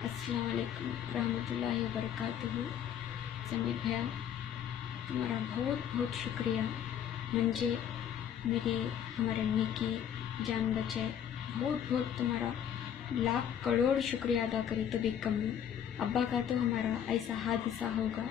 अस्सलाम रहमतुल्लाहि वबरकातुहू समीर भैया, तुम्हारा बहुत बहुत शुक्रिया। मुझे, मेरे, हमारे अम्मी की जान बचाए बहुत बहुत तुम्हारा लाख करोड़ शुक्रिया अदा करे तो भी कम अब्बा का तो हमारा ऐसा हादसा होगा,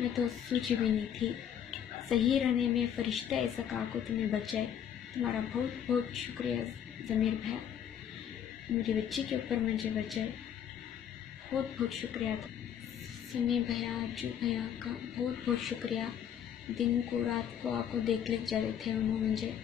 मैं तो सोची भी नहीं थी सही रहने में फरिश्ते ऐसा कहा को तुम्हें बचाए। तुम्हारा बहुत बहुत शुक्रिया ज़मीर भैया। मेरी बच्ची के ऊपर मुझे बचाए। बहुत बहुत शुक्रिया। समीर भैया अर्जू भैया का बहुत बहुत शुक्रिया। दिन को, रात को आपको देख ले जाते थे उन्होंने मुझे।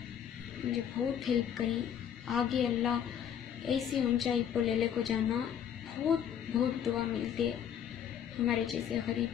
मुझे बहुत हेल्प करी। आगे अल्लाह ऐसी ऊंचाई पर ले ले को जाना बहुत बहुत दुआ मिलती है। हमारे जैसे गरीब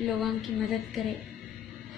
लोगों की मदद करे।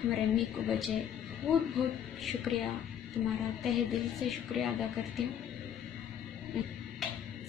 हमारे अम्मी को बचे। बहुत बहुत शुक्रिया। तुम्हारा तहे दिल से शुक्रिया अदा करती हूँ।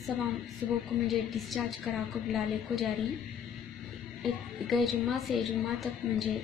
सब सुबह को मुझे डिस्चार्ज करा को बुला ले को जा रही एक, गए जुम्मा से, जुम्मा तक मुझे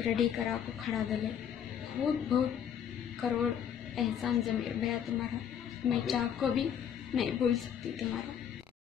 रेडी करा को खड़ा दले बहुत बहुत करोड़ एहसान ज़मीर भैया तुम्हारा। मैं चाह को भी नहीं भूल सकती तुम्हारा।